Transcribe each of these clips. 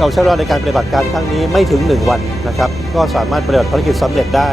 เราใช้เวลาในการปฏิบัติการครั้งนี้ไม่ถึง 1 วันนะครับ ก็สามารถปฏิบัติภารกิจสำเร็จได้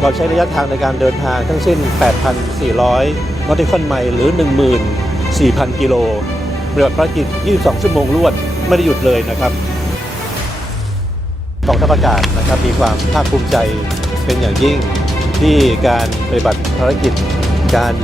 เราใช้ระยะทางในการเดินทางทั้งสิ้น 8,400นอติคอนไมล์หรือ 14,000 กิโลปฏิบัติภารกิจ 22 ชั่วโมงรวดไม่ได้หยุดเลยนะครับกองทัพอากาศนะครับมีความภาคภูมิใจเป็นอย่างยิ่งที่การปฏิบัติภารกิจ การ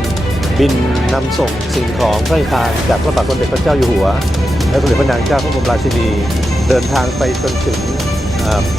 บินนำส่งสิ่งของพระราชทานจากพระบาทสมเด็จพระเจ้าอยู่หัว และสมเด็จพระนางเจ้าพระบรมราชินี เดินทางไปจนถึง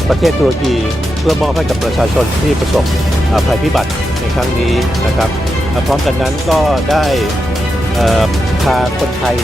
ประเทศตุรกีเพื่อมอบให้กับประชาชนที่ประสบภัยพิบัติในครั้งนี้นะครับ พร้อมกันนั้นก็ได้พาคนไทย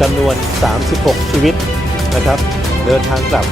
จำนวน 36 ชีวิตนะครับ เดินทางกลับ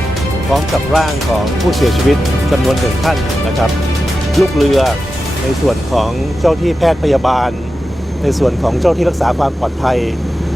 พร้อมกับร่างของผู้เสียชีวิตจำนวนหนึ่งท่านนะครับ ลูกเรือในส่วนของเจ้าที่แพทย์พยาบาล ในส่วนของเจ้าที่รักษาความปลอดภัย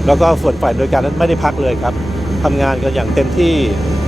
แล้วก็ส่วนฝ่ายบริการนั้นไม่ได้พักเลยครับ ทำงานกันอย่างเต็มที่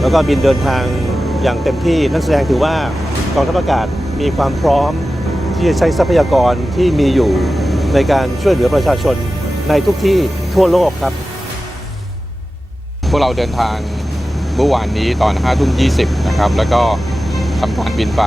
แล้วก็บินเดินทางอย่างเต็มที่ นั่นแสดงถือว่ากองทัพอากาศมีความพร้อมที่จะใช้ทรัพยากรที่มีอยู่ในการช่วยเหลือประชาชนในทุกที่ทั่วโลกครับ พวกเราเดินทางเมื่อวานนี้ตอน5ทุ่ม20 นะครับ แล้วก็ทำการบินไป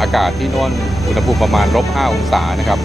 อากาศที่น่นอุณหภูมิประมาณลบ5องศานะครับ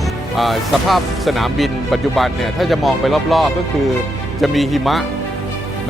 สภาพสนามบินปัจจุบันเนี่ยถ้าจะมองไปรอบๆ ก็คือจะมีหิมะ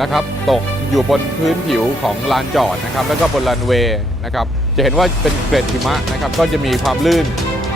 นะครับตกอยู่บนพื้นผิวของลานจอดนะครับแล้วก็บนรันเวย์นะครับจะเห็นว่าเป็นเกล็ดหิมะนะครับก็จะมีความลื่น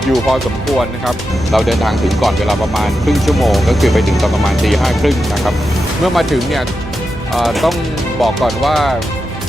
อยู่พอสมควรนะครับเราเดินทางถึงก่อนเวลาประมาณครึ่งชั่วโมง ก็คือไปถึงตอนประมาณตีห้าครึ่งนะครับเมื่อมาถึงเนี่ยต้องบอกก่อนว่า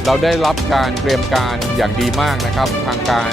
เราได้รับการเตรียมการอย่างดีมากนะครับ ทางการ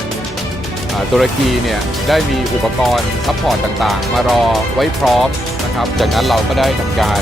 ตุรกีเนี่ยได้มีอุปกรณ์ซัพพอร์ตต่างๆ มารอไว้พร้อมนะครับ จากนั้นเราก็ได้ทำการ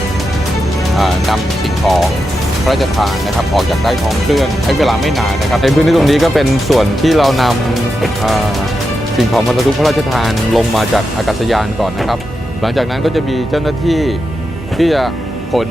นำ ของพระราชทานนะครับออกจากใต้ท้องเครื่องใช้เวลาไม่นานนะครับในพื้นที่ตรงนี้ก็เป็นส่วนที่เรานำสิ่งของบรรทุกพระราชทานลงมาจากอากาศยานก่อนนะครับ หลังจากนั้นก็จะมีเจ้าหน้าที่ที่จะขน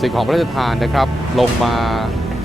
สิ่งของพระราชทานนะครับ ลงมา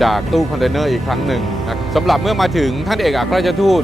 จากตู้คอนเทนเนอร์อีกครั้งหนึ่งนะสำหรับเมื่อมาถึงท่านเอกอัครราชทูต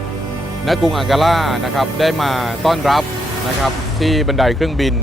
ณกรุงอังการ่านะครับได้มาต้อนรับนะครับที่บันไดเครื่องบิน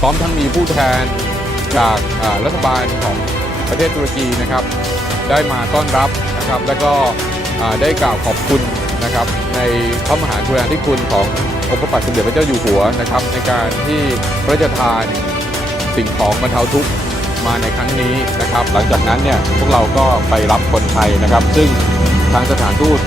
พร้อมทั้งมีผู้แทน จากรัฐบาลของประเทศตุรกีนะครับ ได้มาต้อนรับนะครับ แล้วก็ได้กล่าวขอบคุณนะครับ ในพระมหากรุณาธิคุณขององค์พระบาทสมเด็จพระเจ้าอยู่หัวนะครับ ในการที่พระราชทานสิ่งของบรรเทาทุกข์มาในครั้งนี้นะครับ หลังจากนั้นเนี่ยพวกเราก็ไปรับคนไทยนะครับ ซึ่งทางสถานทูต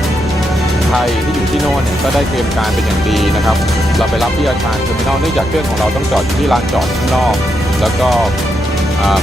ไทยที่อยู่ที่โน่นเนี่ยก็ได้เตรียมการเป็นอย่างดีนะครับ เราไปรับที่อาคารเทอร์มินอลเนื่องจากเครื่องของเราต้องจอดอยู่ที่ลานจอดข้างนอก แล้วก็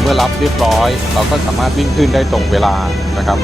เมื่อรับเรียบร้อย เราก็สามารถวิ่งขึ้นได้ตรงเวลานะครับ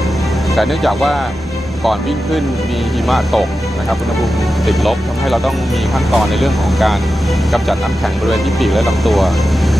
แต่เนื่องจากว่าก่อนวิ่งขึ้นมีหิมะตกนะครับอุณหภูมิติดลบทำให้เราต้องมีขั้นตอนในเรื่องของการกำจัดน้ำแข็งบริเวณที่ปีกและลำตัว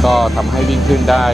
ก็ทำให้วิ่งขึ้นได้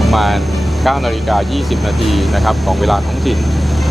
ประมาณ 9 นาฬิกา 20 นาทีนะครับของเวลาท้องถิ่น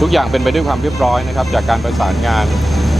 ทุกอย่างเป็นไปด้วยความเรียบร้อยนะครับ จากการประสานงาน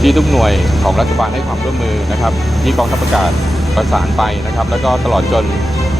ที่ทุกหน่วยของรัฐบาลให้ความร่วมมือนะครับ ที่กองทัพอากาศประสานไปนะครับ แล้วก็ตลอดจน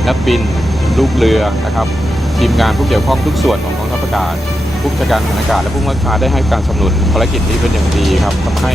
นักบิน ลูกเรือนะครับทีมงานผู้เกี่ยวข้องทุกส่วนของกองทัพอากาศผู้จัดการทหารอากาศและผู้บังคับาได้ให้การสนับสนุนภารกิจนี้เป็นอย่างดีครับทำให้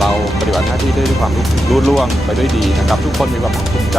เราปฏิบัติหน้าที่ได้ด้วยความรุ่ล่วงไปด้วยดีนะครับ ทุกคนมีความภาคภูมิใจ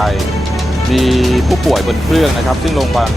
มีผู้ป่วยบนเครื่องนะครับ ซึ่งโรงพยาบาล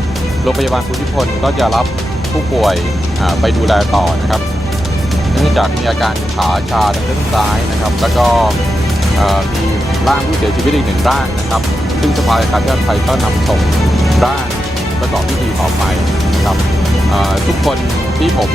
โรงพยาบาลภูมิพลก็จะรับผู้ป่วยไปดูแลต่อนะครับ เนื่องจากมีอาการขาชาทางด้านซ้ายนะครับ แล้วก็มีร่างผู้เสียชีวิตอีกหนึ่งร่างนะครับ ซึ่งสภาการชาติไทยก็นำส่ง ร่างประกอบพิธีต่อไปนะครับทุกคนที่ผม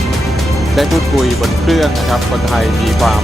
ได้พูดคุยบนเครื่องนะครับ คนไทยมีความ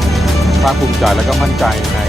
ภาคภูมิใจและก็มั่นใจใน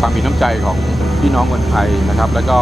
ความมีน้ำใจของพี่น้องคนไทยนะครับ แล้วก็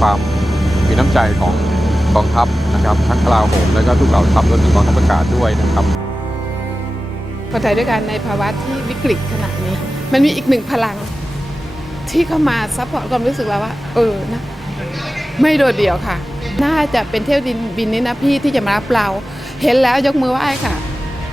ความมีน้ำใจของกองทัพนะครับทั้งกลาโหมและก็ทุกเหล่าทัพรวมถึงกองทัพอากาศด้วยนะครับคนไทยด้วยกันในภาวะที่วิกฤตขนาดนี้ มันมีอีกหนึ่งพลังที่เข้ามาซัพพอร์ตความรู้สึกเราว่า เออนะ ไม่โดดเดี่ยวค่ะ น่าจะเป็นเที่ยวดินบินนี้นะพี่ที่จะมารับเรา เห็นแล้วยกมือไหว้ค่ะ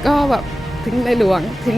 ก็แบบถึงในหลวงถึง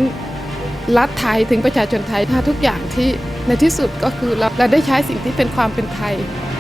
รัฐไทยถึงประชาชนไทยถ้าทุกอย่างที่ในที่สุดก็คือเราเราได้ใช้สิ่งที่เป็นความเป็นไทย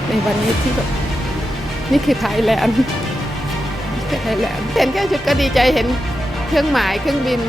ในวันนี้ที่แบบนี่คือไทยแลนด์นี่คือไทยแลนด์เห็นแค่ชุดก็ดีใจเห็นเครื่องหมายเครื่องบิน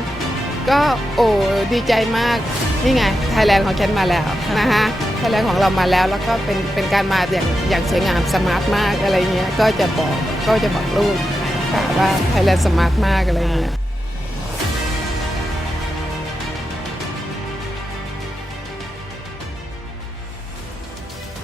ก็โอ้ดีใจมากนี่ไงไทยแลนด์ของฉันมาแล้วนะคะไทยแลนด์ของเรามาแล้วแล้วก็เป็นเป็นการมาอย่างอย่างสวยงามสมาร์ทมากอะไรเงี้ยก็จะบอกก็จะบอกลูกค่ะว่าไทยแลนด์สมาร์ทมากอะไรเงี้ย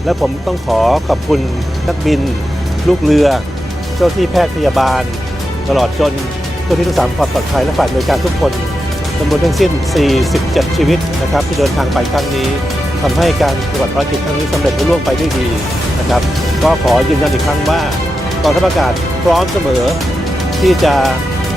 และผมต้องขอขอบคุณนักบิน ลูกเรือ เจ้าที่แพทย์พยาบาล ตลอดจนเจ้าที่รักษาความปลอดภัยและฝ่ายบริการทุกคน จำนวนทั้งสิ้น 47 ชีวิตนะครับที่เดินทางไปครั้งนี้ทำให้การปฏิบัติภารกิจครั้งนี้สำเร็จรุ่ล่วงไปด้วยดีนะครับ ก็ขอยืนยันอีกครั้งว่ากองทัพอากาศพร้อมเสมอ ที่จะ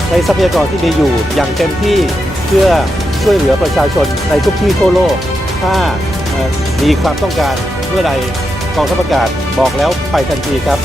ใช้ทรัพยากรที่มีอยู่อย่างเต็มที่เพื่อช่วยเหลือประชาชนในทุกที่ทั่วโลก ถ้ามีความต้องการเมื่อใดกองทัพอากาศบอกแล้วไปทันทีครับ